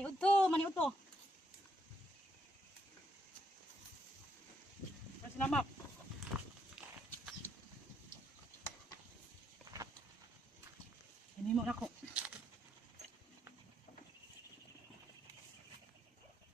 Maniud to, maniud to. Mas namak. Mo nako.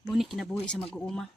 Bunik kinabuhi sa mag-uuma.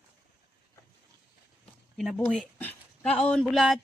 Kinabuhi. Kaon, bulat.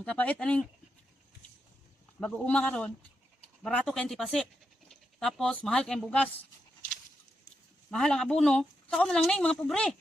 Ang kapait aning bago uma karon, barato kay tipasi. Tapos mahal kay bugas. Mahal ang abono, sao na lang ning mga pobre.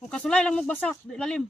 Kung kasulay lang magbasak, di lalim.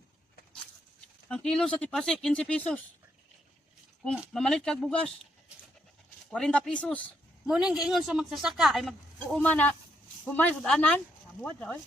Ang kilo sa tipasi 15 pesos. Kung mamalit kag bugas, 40 pesos. Muning giingon sa magsasaka ay mag-uuma na humay sa daanan. Buwad ra oy.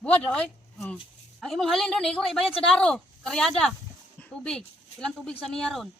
Buwad ra oy. Hmm. Ang imong halin doon, ikaw ra ibayad sa daro. Karyada. Tubig. Ilang tubig sa niya ron.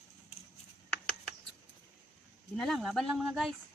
Di na lang, laban lang mga guys.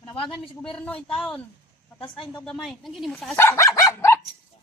Manawagan mi sa gobyerno in taon. Patasain daw gamay. Nang gini mo sa asa.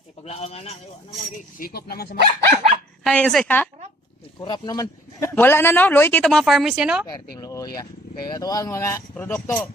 Kay paglaang ana, ay wa naman kay sikop naman sa mga Ay, say ha? kurap naman. Wala na no? Loy kita mga farmers yan no? Perting looya. Kay ato ang mga produkto.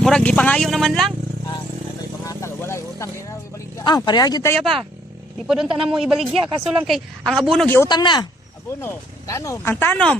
Murag gipangayo naman lang. Ah, yung pangatal, wala utang din na ibaligya. Ah, pareha gyud tayo pa. Di po doon na mo ibaligya kaso lang kay ang abono giutang na. Abono, tanom, Ang tanom,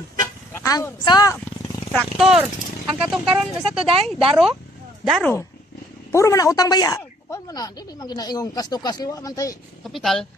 ang sa traktor. Ang katong karon sa to day, daro? Daro. Puro man ang utang baya. Kuan mo na, dili man ginaingong kasto-kas wa man tay kapital.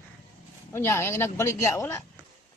Unya, yung nagbaligya wala.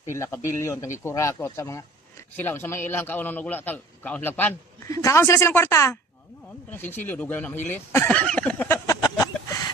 Pila ka bilyon tang ikurakot sa mga sila sa mga ilang kaon nang wala tag kaon lagpan. Kaon sila silang kwarta. Ano, ano sinsilyo dugay na mahili.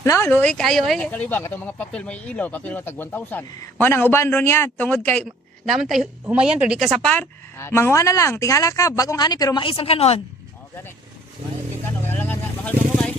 No, luoy kayo eh. Kalibang katong mga papel may ilaw, papel mo tag 1,000. Mo nang uban ron ya, tungod kay naman tayo humayan pero di ka sapar. Manguha na lang, tingala ka, bagong ani pero mais ang kanon. Oh, gani. May kano kay alangan nga mahal man umay.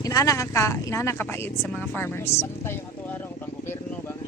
Inana ang ka, inana ka pait sa mga farmers. Pantay ang ato araw pang gobyerno bang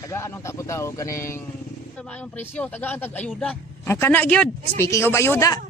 tagaan ang tako tao kaning tama yung presyo, tagaan tag ayuda. Ang kana gyud. Speaking of ayuda,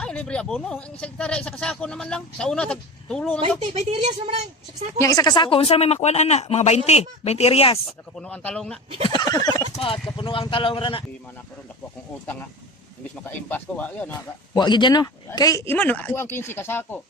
Lain libre abono. Ang isa tara isa kasako naman lang. Sa una tag tulo to. 20, 20 areas naman ang saksako. yang isa kasako unsa may makuan ana, mga 20, 20 areas. Pat kapuno ang talong na. Pat kapuno ang talong ra na. Di man ako ron dako akong utang nga. Imbis maka-impas ko wa yun na ka. Wa gyud yan no. Kay imo no, Ako ang 15 kasako.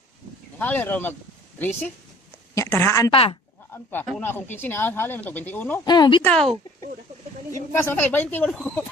Halin raw mag 30. nya tarhaan pa. Saan pa? Kuna akong 15 na halin man to 21. Oh, bitaw. Impas man kay 20 ko.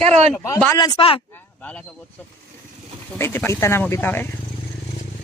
Karon, balance pa. Ah, bala sa utso. Pwede pa kita na mo bitaw eh.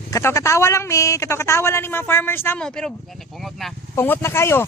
Kataw-katawa lang mi, kataw-katawa lang ni mga farmers na mo, pero Gani pungot na. pungot na kayo.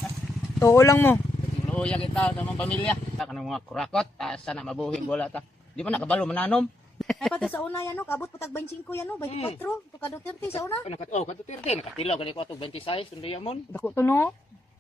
Tuo lang mo. Luya kita sa mga pamilya. Ta kanang mga kurakot, asa na mabuhing wala ta. Di ba nakabalo mananom? Ay pati sa una yan no, kabot patag 25 yan no, 24. To ka Duterte sa una. Nakat oh, kadto 30 nakatilaw gali ko atong 26 sunday amon. Dako to no.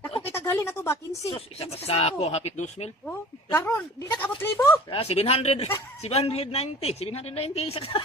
Ako kita gali na to ba 15. Sus, isa 15 ka sako hapit 2 mil. Oh, karon di na kabot libo. Ah, 700, 790, 790 isa ka.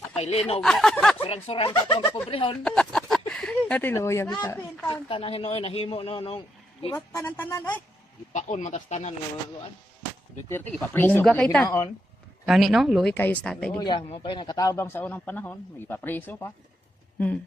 Apay linaw, surang-surang sa itong kapobrehon. Ate loya ang taon. Tanahin noon, nahimo no, nung Kuwat tanan-tanan ay. ipaon matas tanan ng mga kuan. Duterte, ipapreso. Bungga kay ta. Gani no, luhi kayo sa tatay Oh, di. yeah, mo pa yun, katabang sa unang panahon, may ipapreso pa. Hmm.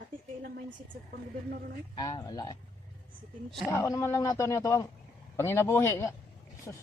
Pati kay ilang mindset sa pang-gobyerno ron ay. Ah, wala eh. Saon naman lang nato niya to ang panginabuhi. Ya. Sus,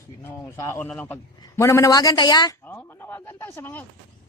saon na lang pag Mo na manawagan taya. Oh, manawagan tayo sa mga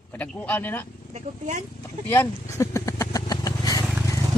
kadaguan nila. Dagko piyan. Pakutiyan.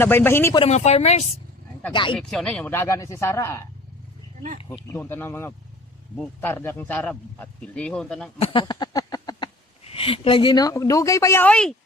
Nabahin-bahini po ng mga farmers. Ang tag-eleksyon ninyo, mudagan ni si Sara. ah. Kana. Doon ta ng mga butar da kang Sara at pildihon ta ng. Lagi no. Dugay pa ya oy.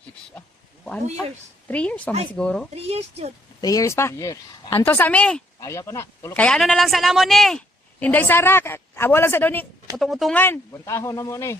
Six, ah, Kuan 2 pa? years. 3 years pa man siguro. 3 years jud. 3 years pa. years. Anto sa mi. Kaya pa na. Tulog Kaya ano na lang sa namon ni. Inday Sara, abo lang sa doon ni utong-utungan. Buntahon na mo ni.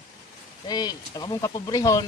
Eh, ang among kapobrehon,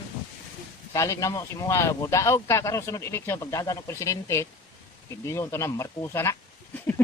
salig na mo si Muha, budaog ka karon sunod eleksyon pagdagan ng presidente. Pildihon to na Marcosa na.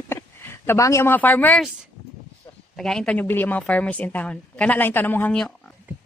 Tabangi ang mga farmers. Tagain tanyo bili ang mga farmers in town. Kana lang ito mong hangyo.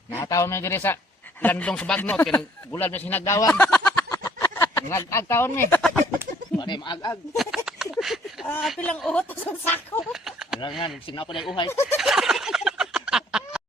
Nakataon na dire sa landong sa bagnot kay bulan na sinagdawan. Ngag-ag taon mi. Wala yung maag-ag. Ah, pilang utos ang sako. Alam nga, sinapo na yung uhay.